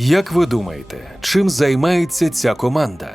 Як ви думаєте, чим займається ця команда?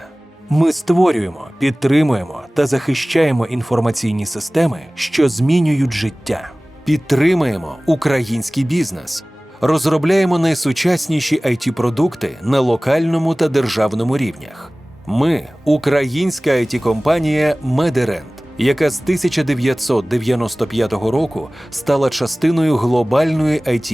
Ми створюємо, підтримуємо та захищаємо інформаційні системи, що змінюють життя. Підтримуємо український бізнес, розробляємо найсучасніші it продукти на локальному та державному рівнях. Ми українська it компанія Медерент, яка з 1995 року стала частиною глобальної it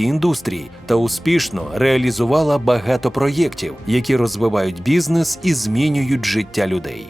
індустрії та успішно реалізувала багато проєктів, які розвивають бізнес і змінюють життя людей.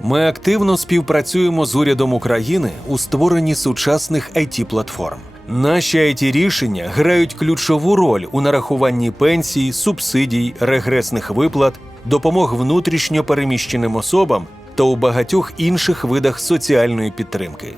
Ми активно співпрацюємо з урядом України у створенні сучасних it платформ Наші it рішення грають ключову роль у нарахуванні пенсій, субсидій, регресних виплат, допомог внутрішньо переміщеним особам та у багатьох інших видах соціальної підтримки.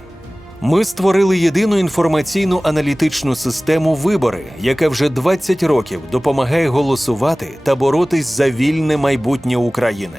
Ми створили єдину інформаційну аналітичну систему вибори, яка вже 20 років допомагає голосувати та боротись за вільне майбутнє України.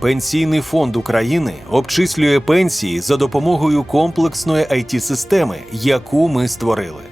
Пенсійний фонд України обчислює пенсії за допомогою комплексної it системи яку ми створили.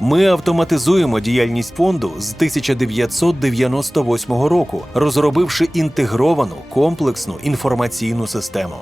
Ми автоматизуємо діяльність фонду з 1998 року, розробивши інтегровану комплексну інформаційну систему.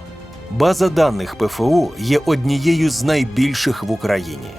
База даних ПФУ є однією з найбільших в Україні.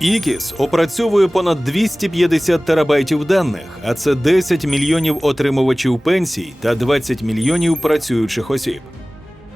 Ікіс опрацьовує понад 250 терабайтів даних, а це 10 мільйонів отримувачів пенсій та 20 мільйонів працюючих осіб.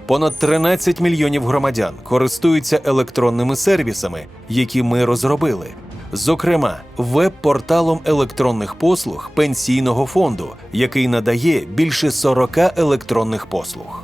Понад 13 мільйонів громадян користуються електронними сервісами, які ми розробили. Зокрема, веб-порталом електронних послуг пенсійного фонду, який надає більше 40 електронних послуг.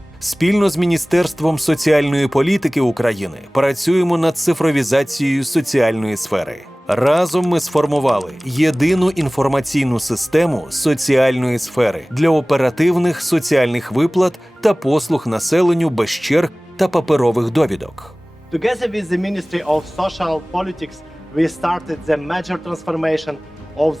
Спільно з Міністерством соціальної політики України працюємо над цифровізацією соціальної сфери. Разом ми сформували єдину інформаційну систему соціальної сфери для оперативних соціальних виплат та послуг населенню без черг та паперових довідок. Together with the Ministry of Social Politics, we started the major transformation of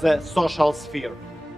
the social sphere.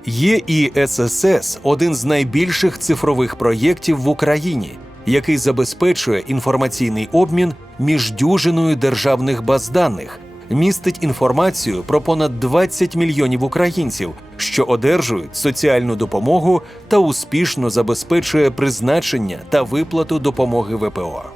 ЄІССС – один з найбільших цифрових проєктів в Україні, який забезпечує інформаційний обмін між дюжиною державних баз даних, містить інформацію про понад 20 мільйонів українців, що одержують соціальну допомогу та успішно забезпечує призначення та виплату допомоги ВПО.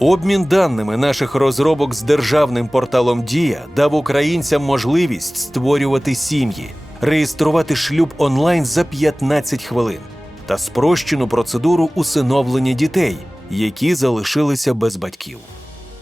Обмін даними наших розробок з державним порталом Дія дав українцям можливість створювати сім'ї, реєструвати шлюб онлайн за 15 хвилин та спрощену процедуру усиновлення дітей, які залишилися без батьків.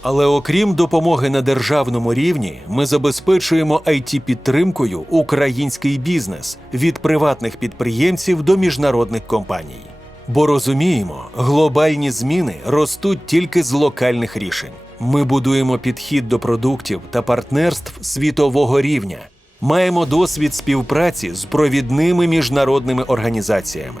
Але окрім допомоги на державному рівні, ми забезпечуємо it підтримкою український бізнес від приватних підприємців до міжнародних компаній. Бо розуміємо, глобальні зміни ростуть тільки з локальних рішень. Ми будуємо підхід до продуктів та партнерств світового рівня. Маємо досвід співпраці з провідними міжнародними організаціями.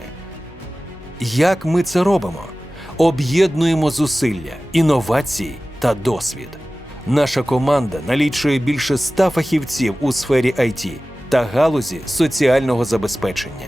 Як ми це робимо? Об'єднуємо зусилля, інновації та досвід. Наша команда налічує більше ста фахівців у сфері IT та галузі соціального забезпечення.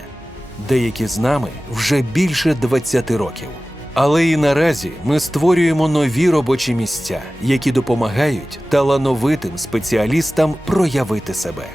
Деякі з нами вже більше 20 років. Але і наразі ми створюємо нові робочі місця, які допомагають талановитим спеціалістам проявити себе.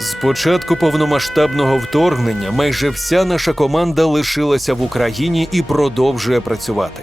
З початку повномасштабного вторгнення майже вся наша команда лишилася в Україні і продовжує працювати.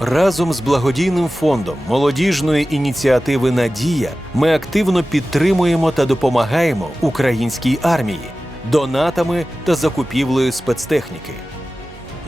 Разом з благодійним фондом молодіжної ініціативи Надія ми активно підтримуємо та допомагаємо українській армії донатами та закупівлею спецтехніки.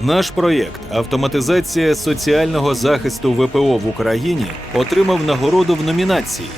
Наш проєкт Автоматизація соціального захисту ВПО в Україні отримав нагороду в номінації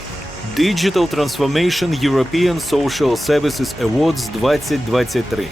Digital Transformation European Social Services Awards 2023.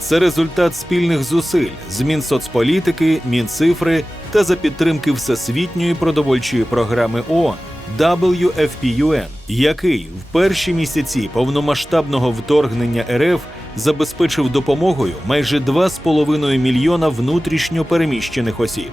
Це результат спільних зусиль з Мінсоцполітики, Мінцифри та за підтримки Всесвітньої продовольчої програми ООН WFPUN, який в перші місяці повномасштабного вторгнення РФ забезпечив допомогою майже 2,5 мільйона внутрішньо переміщених осіб.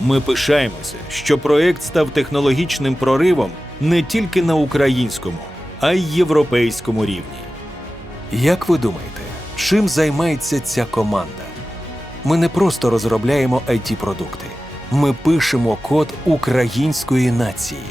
Ми пишаємося, що проект став технологічним проривом не тільки на українському, а й європейському рівні. Як ви думаєте, чим займається ця команда? Ми не просто розробляємо it продукти ми пишемо код української нації.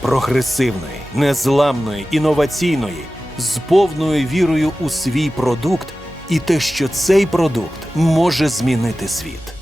прогресивної, незламної, інноваційної, з повною вірою у свій продукт і те, що цей продукт може змінити світ.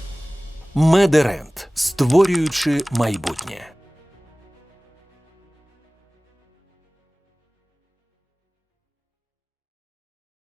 Медерент, створюючи майбутнє.